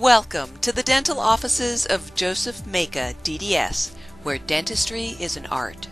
Welcome to the dental offices of Joseph Majka, DDS, where dentistry is an art.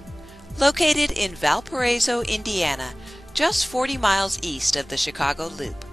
Located in Valparaiso, Indiana, just 40 miles east of the Chicago Loop.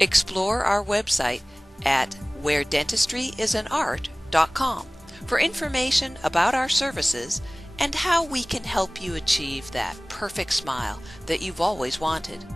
Explore our website at wheredentistryisAnart.com for information about our services and how we can help you achieve that perfect smile that you've always wanted.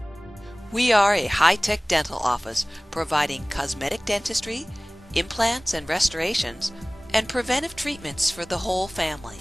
We are a high tech dental office providing cosmetic dentistry, implants and restorations, and preventive treatments for the whole family.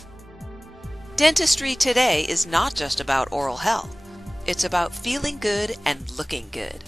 Dentistry today is not just about oral health, it's about feeling good and looking good.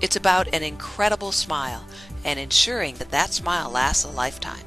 It's about an incredible smile and ensuring that that smile lasts a lifetime.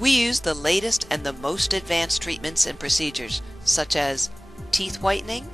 We use the latest and the most advanced treatments and procedures such as teeth whitening,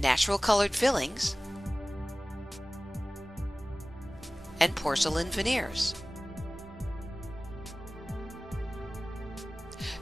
natural colored fillings, and porcelain veneers.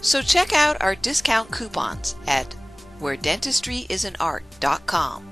So check out our discount coupons at wheredentistryisAnart.com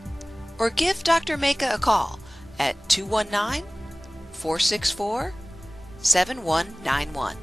or give Dr. Majka a call at 219 464 7191.